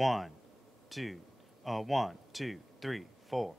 One, two, uh, one, two, three, four.